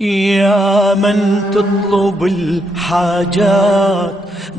يا من تطلب الحاجات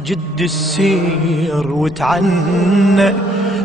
جد السير وتعنى.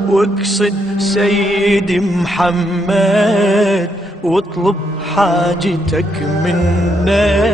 واقصد سيد محمد واطلب حاجتك منا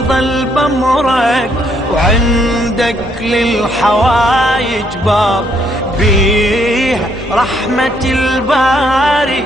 تظل بمرك وعندك للحوايج باب بيه رحمة الباري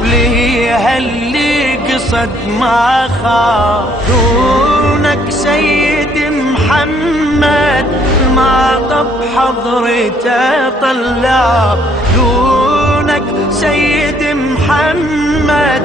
وليها اللي قصد ما خاف. دونك سيد محمد ما طب حضرته طلاب. دونك سيد محمد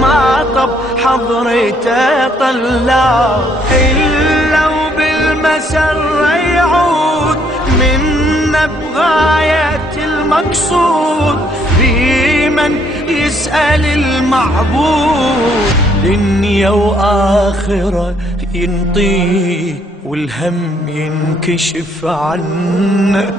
ما طب حضرته طلاب إلا وبالمسر يعود منا بغاية المقصود. في من يسأل المعبود. دنيا وآخرة ينطيه والهم ينكشف عنه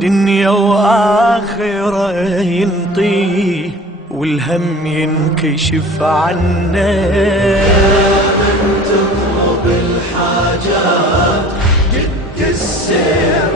دنيا وآخرة ينطيه والهم ينكشف تطلب الحاجات جد السير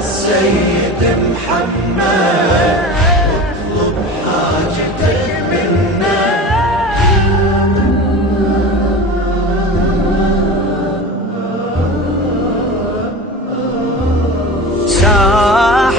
سيد محمد.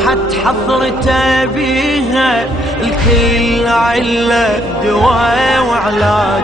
ساحة حضرته بيها الكل علة دواء وعلاج.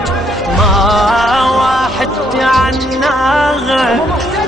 ما واحد تعناها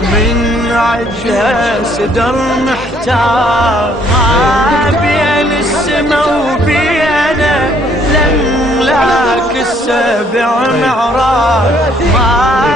من عجها صدر محتاج. ما بين السما وبينا لملاك السبع معراج. ما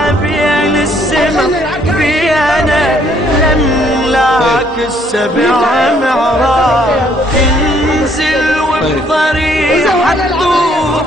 لملاك السبع معراج. تنزل وبضريح الطوف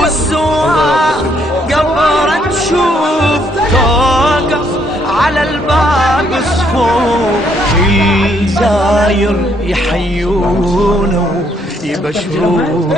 والسواق قبرك تشوف توقف على الباب صفوف كل زاير يحيونه يبشرونه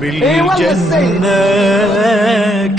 بالجنة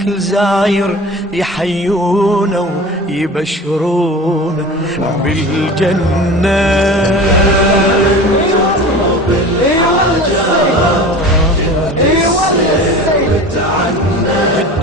كل زاير يحيونه يبشرونه بالجنة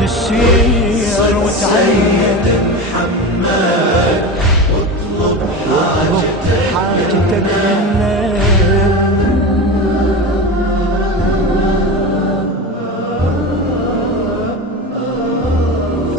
السير وتعين محمد واطلب حاجتك حاجتك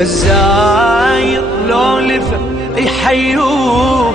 الزاير لو لف يحيوه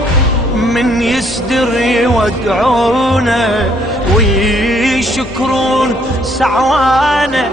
من يصدر يودعونه ويشكرون سعوانه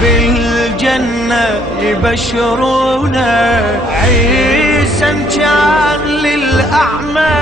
بالجنة يبشرونا عيسى كان للأعمى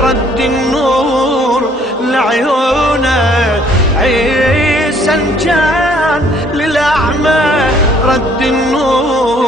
رد النور لعيونه. عيسى كان للأعمى رد النور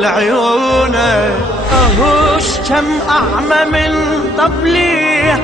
لعيونه أهوش كم أعمى من طبليه.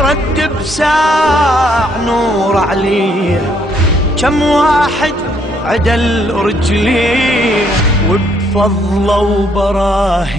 رد بساع نور عليه. كم واحد عدل رجليه فضل وبراهينه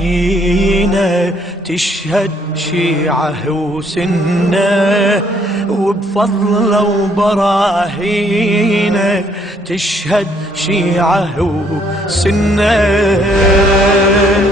تشهد شيعة وسنة. وبفضله وبراهينه تشهد شيعة وسنة.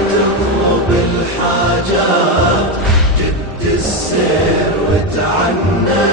تطلب الحاجات جد السير وتعنى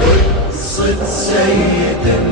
وقصد سيدنا